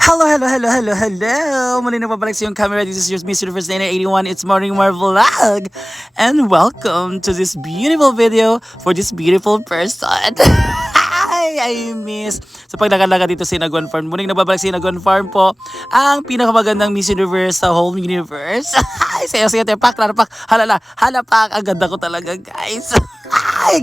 Hello, hello, hello, hello, hello! Muli na babalik sa yung camera. This is your Miss Universe 81. It's Morning Mar Vlog. And welcome to this beautiful video for this beautiful person. Hi, I miss. Sa paglaga dito sa Inaguan Farm, muling nababalik sa Inaguan Farm po, ang pinakamagandang Miss Universe sa whole universe. Ay, sayo, sayo, tayo, pak, pak, halala, halapak, ang ganda ko talaga, guys. Ay,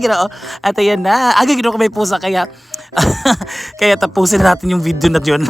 ginoo. At ayan na, aga ginoo ko may pusa, kaya, kaya tapusin na natin yung video na yun.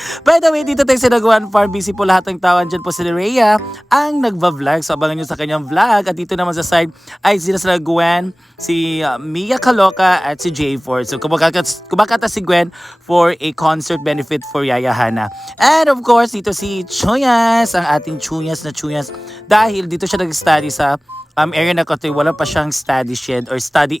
By the way, dito tayo sa Nagwan Farm. Busy po lahat ng tawan dyan po si Rhea ang nagva-vlog. So abangan nyo sa kanyang vlog. At dito naman sa side ay sila sa Gwen, si uh, Mia Kaloka at si Jay Ford. So kumakata, kumakata si Gwen for a concert benefit for Yaya Hana. And of course, dito si Chuyas, ang ating Chuyas na Chuyas. Dahil dito siya nag-study sa um, area na kasi wala pa siyang study shed or study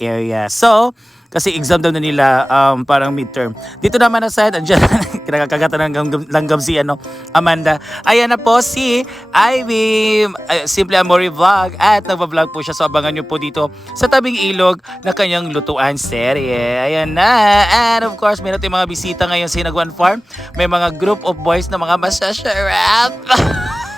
area. So, kasi exam daw na nila um, parang midterm. Dito naman na side, andyan, kinakagatan ng langgam, langgam si ano, Amanda. Ayan na po si Ivy, Simple Amore Vlog at nagva-vlog po siya. So abangan nyo po dito sa tabing ilog na kanyang lutuan serye. Ayan na. And of course, meron tayong mga bisita ngayon sa Hinagwan Farm. May mga group of boys na mga masasyarap.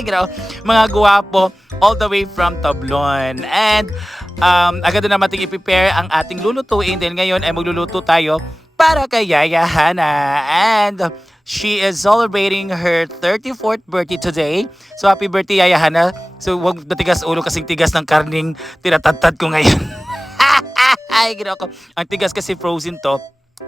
Grabe. Mga guwapo all the way from Tablon. And um, agad na natin i-prepare ang ating lulutuin. Dahil ngayon ay magluluto tayo para kay Yaya Hana. And she is celebrating her 34th birthday today. So happy birthday Yaya Hana. So wag natigas ulo kasing tigas ng karning tinatadtad ko ngayon. Ay, ginawa ko. Ang tigas kasi frozen to.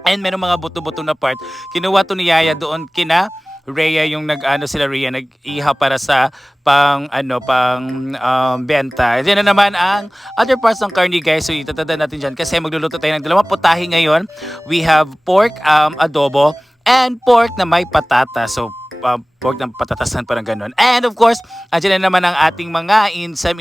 And meron mga buto-buto na part. Kinuha to ni Yaya doon kina Rhea yung nag-ano sila Rhea nag-iha para sa pang ano pang um, benta. Diyan na naman ang other parts ng carne guys. So itatanda natin diyan kasi magluluto tayo ng dalawang putahe ngayon. We have pork um, adobo and pork na may patata. So uh, pork ng patatasan parang ganun. And of course, andyan na naman ang ating mga in some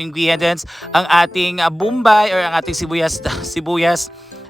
ingredients, ang ating uh, bumbay or ang ating sibuyas sibuyas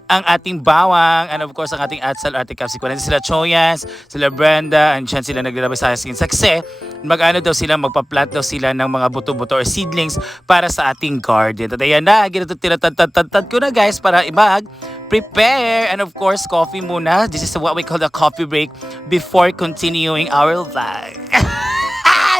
ang ating bawang, and of course, ang ating atsal, ating capsicum. And sila Choyas, sila Brenda, and dyan sila naglalabay sa akin sakse. Mag-ano daw sila, magpa-plant daw sila ng mga buto-buto or seedlings para sa ating garden. At ayan na, ginito tinatad-tad ko na guys para imag prepare and of course coffee muna. This is what we call the coffee break before continuing our vlog.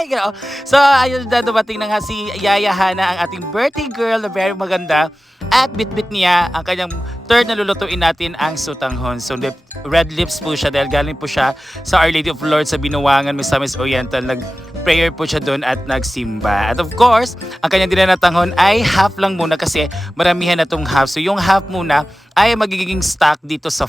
Ay, gano'n. So, ayun na dumating na nga si Yaya Hana, ang ating birthday girl na very maganda. At bit-bit niya ang kanyang third na lulutuin natin ang sutanghon. So, lip, red lips po siya dahil galing po siya sa Our Lady of Lords sa Binuwangan, Misamis Oriental. Nag-prayer po siya doon at nagsimba. At of course, ang kanyang dinanatanghon ay half lang muna kasi maramihan na tong half. So, yung half muna ay magiging stock dito sa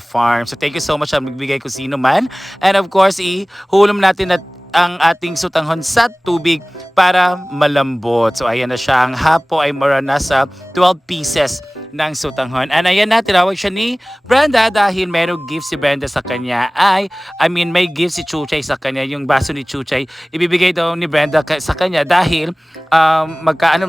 farm. So, thank you so much sa magbigay ko sino man. And of course, ihulom natin at ang ating sutanghon sa tubig para malambot. So ayan na siya. Ang hapo ay mara nasa 12 pieces ng sutanghon. And ayan na, tinawag siya ni Brenda dahil merong gift si Brenda sa kanya. Ay, I mean, may gift si Chuchay sa kanya. Yung baso ni Chuchay, ibibigay daw ni Brenda sa kanya dahil um, magkaano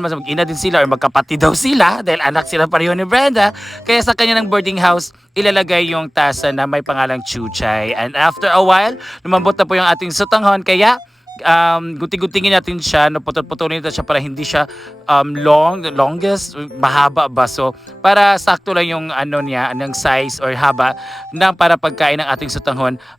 mas mag-ina din sila or magkapatid daw sila dahil anak sila pareho ni Brenda. Kaya sa kanya ng boarding house, ilalagay yung tasa na may pangalang Chuchay. And after a while, lumambot na po yung ating sutanghon. Kaya um, guti-gutingin natin siya, no, putol-putulin natin siya para hindi siya um, long, longest, mahaba ba. So, para sakto lang yung ano niya, ng size or haba ng para pagkain ng ating sutanghon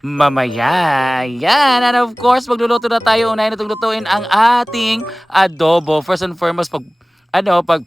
mamaya. Yan. And of course, magluluto na tayo. Unahin na lutuin ang ating adobo. First and foremost, pag, ano, pag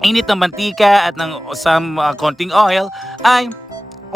init ng mantika at ng some uh, konting oil, ay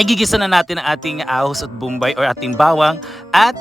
igigisa na natin ang ating ahos at bumbay or ating bawang at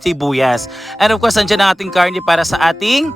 sibuyas. And of course, nandiyan ang ating karne para sa ating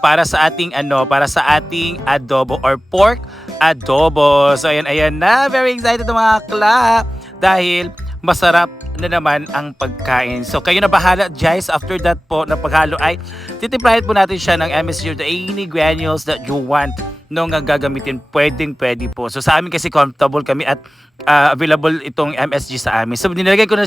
para sa ating ano, para sa ating adobo or pork adobo. So ayan, ayan na. Very excited mga kla dahil masarap na naman ang pagkain. So kayo na bahala guys. After that po na paghalo ay titimplahin po natin siya ng MSG or the any granules that you want nung gagamitin, pwedeng pwede po. So sa amin kasi comfortable kami at uh, available itong MSG sa amin. So nilagay ko na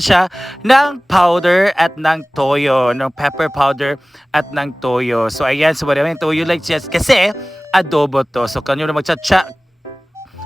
siya ng powder at ng toyo, ng pepper powder at ng toyo. So ayan, so maraming toyo like just kasi adobo to. So kanyo na magchatcha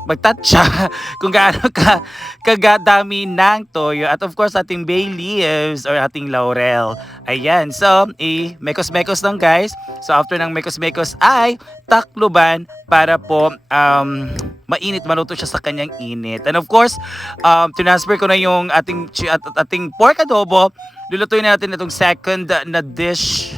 magtatsa kung gaano ka kagadami ng toyo. At of course, ating bay leaves or ating laurel. Ayan. So, i-mekos-mekos lang guys. So, after ng mekos-mekos ay takluban para po um, mainit maluto siya sa kanyang init. And of course, um, transfer ko na yung ating, ating pork adobo. Lulutuin na natin itong second na dish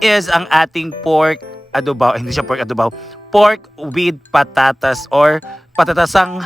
is ang ating pork adobo. Hindi siya pork adobo. Pork with patatas or patatasang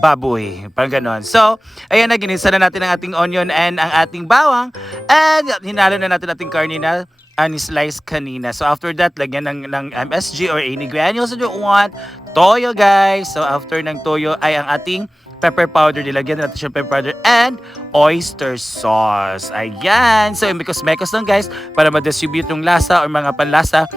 baboy. Parang ganon. So, ayan na, ginisa na natin ang ating onion and ang ating bawang. And hinalo na natin ating karne na unislice kanina. So, after that, lagyan ng, ng MSG or any granules that you want. Toyo, guys. So, after ng toyo ay ang ating pepper powder. Nilagyan natin siya pepper powder and oyster sauce. Ayan. So, imikos-mekos lang guys para ma-distribute yung lasa or mga panlasa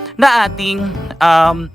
na ating um,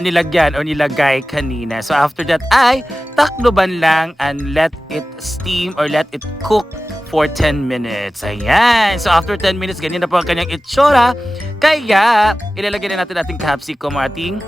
nilagyan o nilagay kanina. So after that ay takloban lang and let it steam or let it cook for 10 minutes. Ayan. So after 10 minutes, ganyan na po ang kanyang itsura. Kaya, ilalagay na natin ating capsicum, ating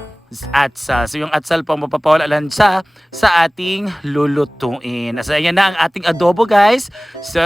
atsal. So yung atsal pang mapapawalalan sa sa ating lulutuin. So ayan na ang ating adobo guys. So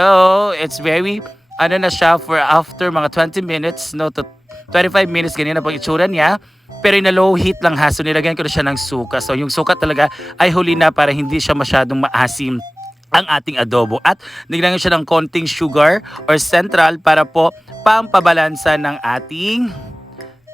it's very ano na siya for after mga 20 minutes no to 25 minutes ganyan na pang itsura niya. Pero na low heat lang ha. So nilagyan ko na siya ng suka. So yung suka talaga ay huli na para hindi siya masyadong maasim ang ating adobo. At nilagyan siya ng konting sugar or central para po pampabalansa ng ating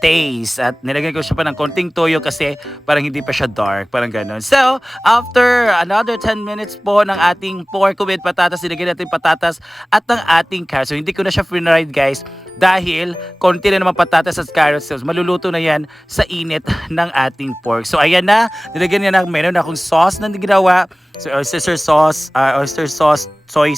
taste. At nilagyan ko siya pa ng konting toyo kasi parang hindi pa siya dark. Parang ganun. So, after another 10 minutes po ng ating pork with patatas, nilagyan natin patatas at ng ating carrots. So, hindi ko na siya fried guys dahil konti na naman patatas at carrots. So, maluluto na yan sa init ng ating pork. So, ayan na. Nilagyan niya na meron na akong sauce na ginawa. So, oyster sauce, uh, oyster sauce, soy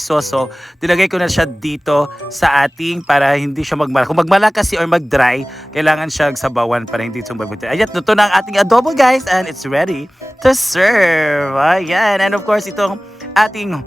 sauce. So, tinagay ko na siya dito sa ating para hindi siya magmala. Kung magmala or mag-dry, kailangan siya sabawan para hindi sumabot. Ayan, luto na ang ating adobo guys and it's ready to serve. Ayan. And of course, itong ating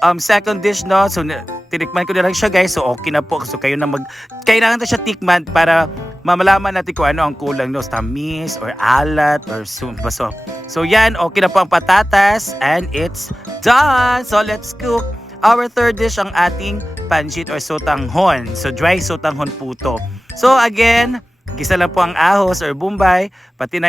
um, second dish, no? So, tinikman ko na lang siya guys. So, okay na po. So, kayo na mag... Kailangan na siya tikman para mamalaman natin kung ano ang kulang, no? Tamis or alat or sumba. So, yan. Okay na po ang patatas and it's done. So, let's cook. Our third dish ang ating pansit or sotanghon. So, dry sotanghon puto. So, again, Gisa lang po ang ahos or bumbay, pati na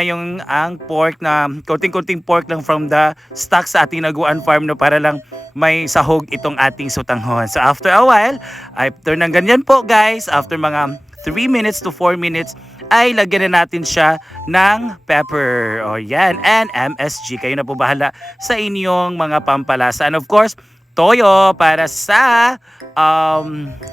yung ang pork na konting-konting pork lang from the stock sa ating naguan farm no para lang may sahog itong ating sutanghon. So after a while, after ng ganyan po guys, after mga 3 minutes to 4 minutes, ay lagyan na natin siya ng pepper. O yan, and MSG. Kayo na po bahala sa inyong mga pampalasa. And of course, toyo para sa um,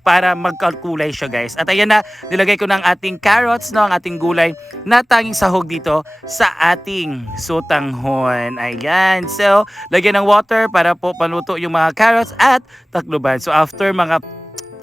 para magkalkulay siya guys. At ayan na, nilagay ko ng ating carrots, no, ang ating gulay na tanging sahog dito sa ating sutanghon. Ayan. So, lagyan ng water para po paluto yung mga carrots at takluban. So, after mga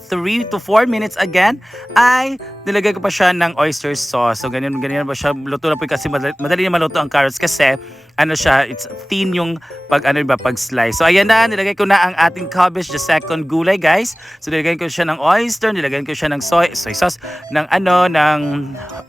3 to 4 minutes again, ay nilagay ko pa siya ng oyster sauce. So, ganyan, ganyan ba siya. Luto na po kasi madali, madali na maluto ang carrots kasi ano siya, it's thin yung pag ano ba, pag slice. So, ayan na, nilagay ko na ang ating cabbage, the second gulay, guys. So, nilagay ko siya ng oyster, nilagay ko siya ng soy, soy sauce, ng ano, ng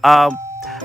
um,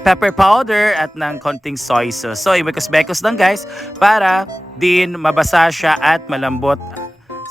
pepper powder at ng konting soy sauce. So, ibekos-bekos lang guys para din mabasa siya at malambot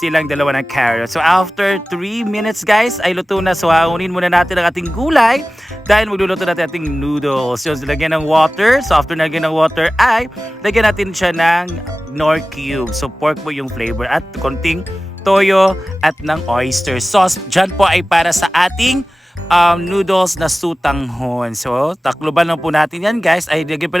silang dalawa ng carrot. So after 3 minutes guys ay luto na. So haunin muna natin ang ating gulay dahil magluluto natin ating noodles. So lagyan ng water. So after lagyan ng water ay lagyan natin siya ng nor cube. So pork mo yung flavor at konting toyo at ng oyster sauce. Diyan po ay para sa ating um, noodles na sutanghon. So, takluban lang po natin yan, guys. Ay, lagyan pa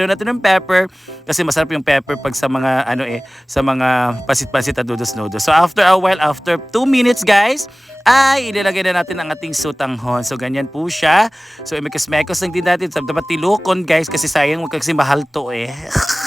natin ng pepper kasi masarap yung pepper pag sa mga ano eh, sa mga pasit-pasit at noodles noodles. So, after a while, after 2 minutes, guys, ay ilalagay na natin ang ating sutanghon. So, ganyan po siya. So, imekos-mekos lang din natin. Dapat tilukon, guys, kasi sayang wag kasi mahal to eh.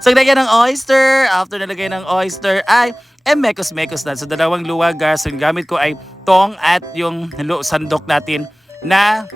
So, nilagyan ng oyster. After nilagay ng oyster, ay eh, mekos-mekos na. So, dalawang luwag, guys. So, gamit ko ay tong at yung sandok natin na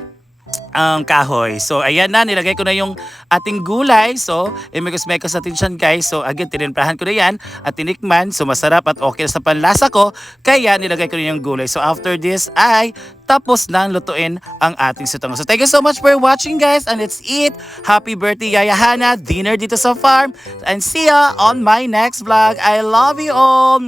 ang kahoy. So, ayan na, nilagay ko na yung ating gulay. So, imekos-mekos natin siyan, guys. So, again, tinimplahan ko na yan at tinikman. So, masarap at okay sa panlasa ko. Kaya, nilagay ko na yung gulay. So, after this ay tapos nang lutuin ang ating sutong. So, thank you so much for watching, guys. And let's eat. Happy birthday, Yaya Hana. Dinner dito sa farm. And see ya on my next vlog. I love you all.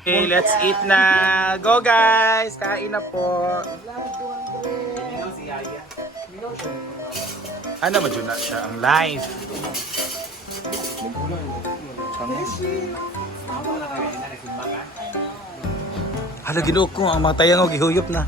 Okay, let's eat na. Go, guys. Kain na po. Ano ba dyan na siya? Ang live. Hala, ginuo ko. Ang mga tayang o gihuyop na.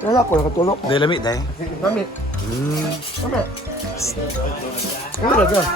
Wala ko, nakatulog ko. Dahil lamig, dahil. Mami, Hmm. mami. Ano na dyan?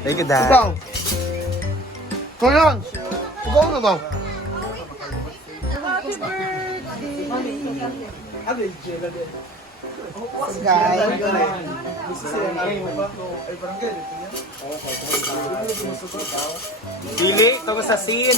Thank you, dad. Ikaw. Kayan. Ikaw na daw. Dili, ito sa sin.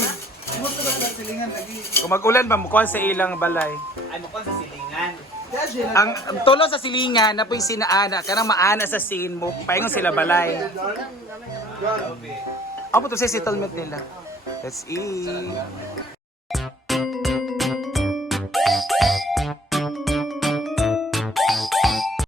Kung magulan ba, mukuha sa ilang balay. Ay, mo sa silingan. Ang, ang tulo sa silingan, na po yung sinaana, kanang maana sa sin mo, paingon sila balay. Amo to sa settlement nila. Let's eat.